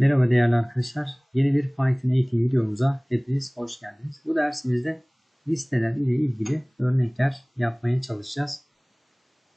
Merhaba değerli arkadaşlar. Yeni bir Python eğitim videomuza hepiniz hoş geldiniz. Bu dersimizde listeler ile ilgili örnekler yapmaya çalışacağız.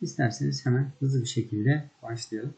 İsterseniz hemen hızlı bir şekilde başlayalım.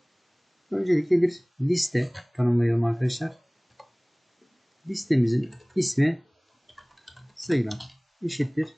Öncelikle bir liste tanımlayalım arkadaşlar. Listemizin ismi sayılar eşittir.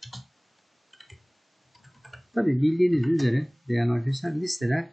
Tabi bildiğiniz üzere değerli arkadaşlar listeler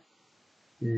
e,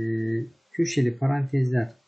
köşeli parantezler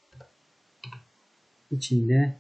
içinde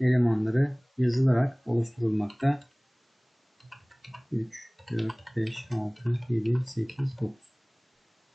elemanları yazılarak oluşturulmakta. 3, 4, 5, 6, 7, 8, 9.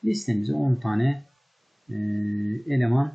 Listemize 10 tane e, eleman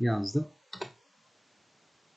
yazdım.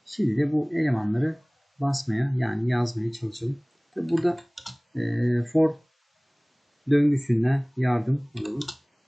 Şimdi de bu elemanları basmaya yani yazmaya çalışalım. Tabi burada e, for döngüsünden yardım alalım.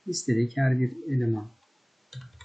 Listedeki her bir eleman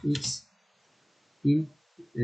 x in e,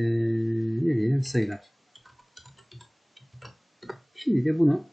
ne diyelim sayılar. Şimdi de bunu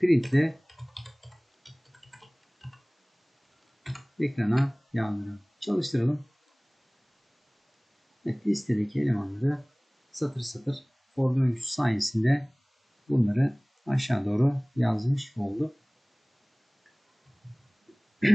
printle ekrana yazdıralım. Çalıştıralım. Evet, listedeki elemanları satır satır for döngüsü sayesinde bunları aşağı doğru yazmış oldu.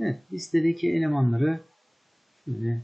evet listedeki elemanları şöyle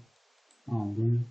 aldım.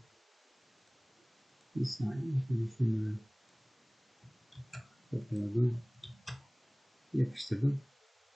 Bir saniye. Şimdi şunları topladım. Yapıştırdım.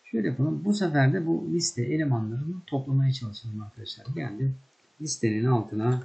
Şöyle yapalım. Bu sefer de bu liste elemanlarını toplamaya çalışalım arkadaşlar. Geldim. Listenin altına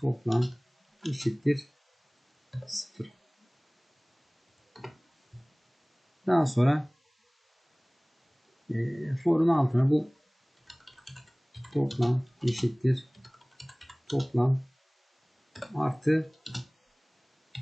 toplam eşittir 0. Daha sonra e, for'un altına bu toplam eşittir toplam artı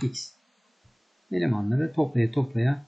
x. Elemanları toplaya toplaya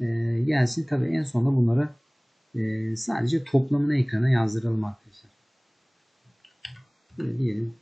e, gelsin. Tabi en sonunda bunları e, sadece toplamını ekrana yazdıralım arkadaşlar. Böyle diyelim.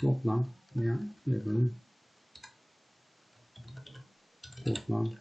Toplam veya yapalım toplam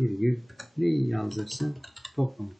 virgül neyi yazdırsın? Toplam evet.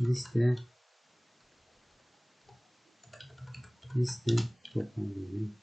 Liste. Liste toplam diyelim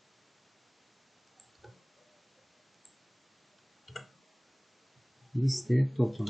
liste toplam.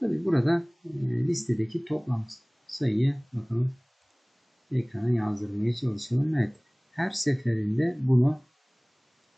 Tabi burada e, listedeki toplam sayıyı bakalım ekrana yazdırmaya çalışalım. Evet her seferinde bunu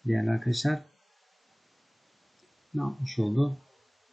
değerli arkadaşlar ne yapmış oldu?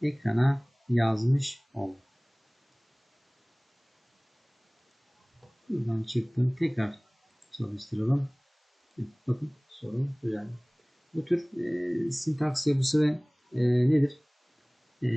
Ekrana yazmış oldu Buradan çıktım. Tekrar çalıştıralım. bakın sorun düzeldi. Bu tür e, sintaks yapısı ve e, nedir? E,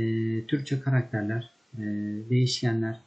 Türkçe karakterler, e, değişkenler,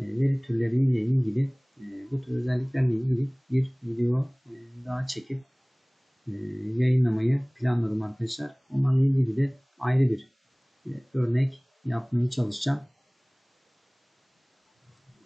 e, veri türleriyle ilgili e, bu tür özelliklerle ilgili bir video e, daha çekip e, yayınlamayı planladım arkadaşlar. Onlarla ilgili de ayrı bir e, örnek yapmaya çalışacağım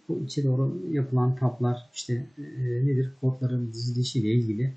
bu içe doğru yapılan taplar işte e, nedir kodların dizilişi ile ilgili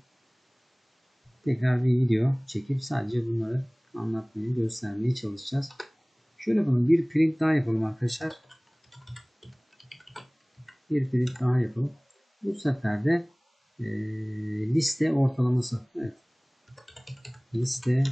tekrar bir video çekip sadece bunları anlatmaya göstermeye çalışacağız. Şöyle yapalım bir print daha yapalım arkadaşlar. Bir print daha yapalım. Bu sefer de e, liste ortalaması. Evet. Liste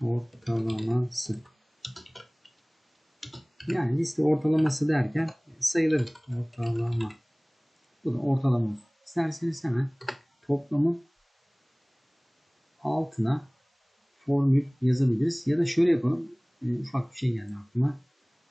ortalaması. Yani liste ortalaması derken sayıları ortalama. Bu da ortalama. İsterseniz hemen toplamın altına formül yazabiliriz. Ya da şöyle yapalım. Yani ufak bir şey geldi aklıma.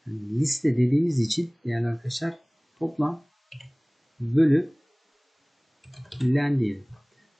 Yani liste dediğimiz için değerli arkadaşlar toplam bölü len diyelim.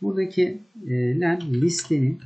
Buradaki e, len listenin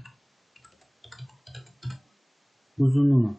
uzunluğunu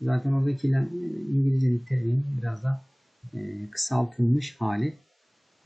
zaten oradaki len İngilizcenin terimi biraz da e, kısaltılmış hali.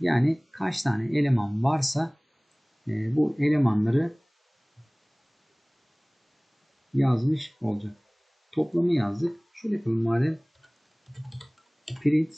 Yani kaç tane eleman varsa e, bu elemanları yazmış olacak. Toplamı yazdık. Şöyle yapalım madem. Print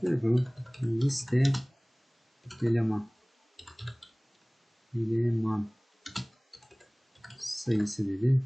Şöyle yapalım. Liste eleman eleman sayısı dedi.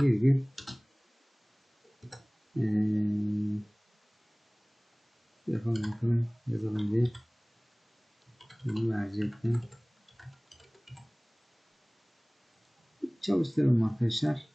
Virgül ee, yapalım bakalım yazalım bir bunu verecektim. Çalıştıralım arkadaşlar.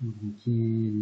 Buradaki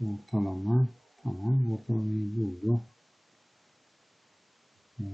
ortalama tamam ortalamayı buldu. Ee,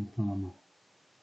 ortalama.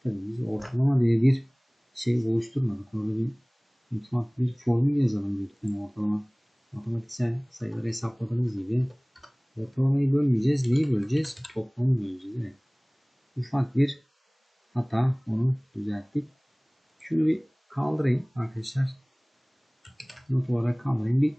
Tabii biz ortalama diye bir şey oluşturmadık. Orada bir mutfak bir formül yazalım dedik. Yani ortalama matematiksel sayıları hesapladığımız gibi ortalamayı bölmeyeceğiz. Neyi böleceğiz? Toplamı böleceğiz. Evet. Ufak bir hata. Onu düzelttik. Şunu bir kaldırayım arkadaşlar. Not olarak kaldırayım. Bir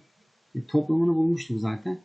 e, toplamını bulmuştuk zaten.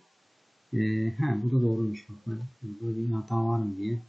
E, he, bu da doğruymuş. Bak ben burada bir hata var mı diye.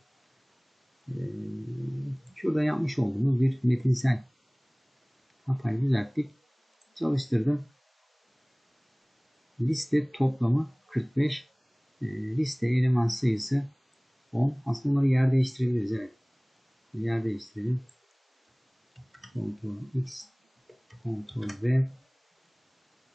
E, şurada yapmış olduğumuz bir metinsel hatayı düzelttik. Çalıştırdım. Liste toplamı 45. E, liste eleman sayısı 10. Aslında bunları yer değiştirebiliriz. Evet. Yer değiştirelim. Ctrl X Ctrl V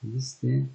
liste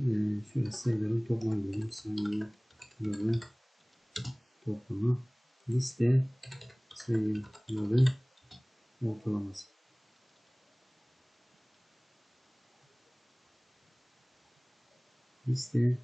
ee, şöyle sayıların toplamı diyelim. Sayıların toplamı liste sayıların ortalaması. Liste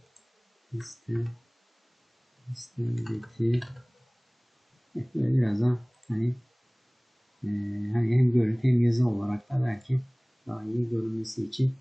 liste listedeki evet, böyle biraz daha hani e, hani hem görüntü hem yazı olarak da belki daha iyi görünmesi için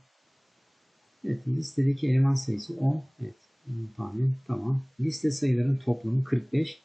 Evet listedeki eleman sayısı 10. Evet 10 tane tamam. Liste sayıların toplamı 45.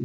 E,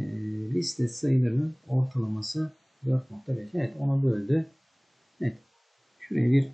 liste sayılarının ortalaması 4.5. Evet ona böldü. Evet. Şuraya bir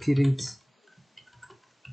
print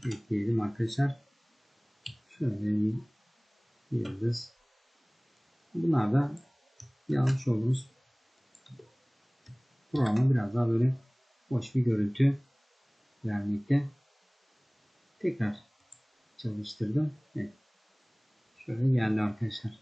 ekleyelim arkadaşlar. Şöyle bir yıldız. Bunlar da yazmış olduğumuz programı biraz daha böyle hoş bir görüntü vermekte. Tekrar çalıştırdım. Evet. Şöyle geldi arkadaşlar.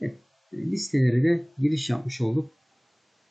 Evet. Listelere de giriş yapmış olduk.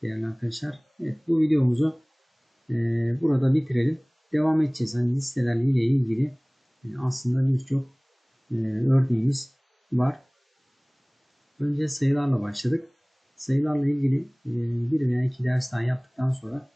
Değerli arkadaşlar. Evet bu videomuzu e, burada bitirelim. Devam edeceğiz. Hani listelerle ilgili e, aslında birçok e, örneğimiz var. Önce sayılarla başladık. Sayılarla ilgili e, bir veya iki ders daha yaptıktan sonra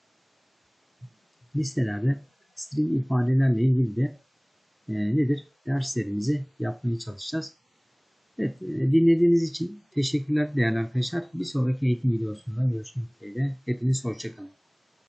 listelerde string ifadelerle ilgili de e, nedir? Derslerimizi yapmaya çalışacağız. Evet, e, dinlediğiniz için teşekkürler değerli arkadaşlar. Bir sonraki eğitim videosunda görüşmek dileğiyle. Hepiniz hoşçakalın.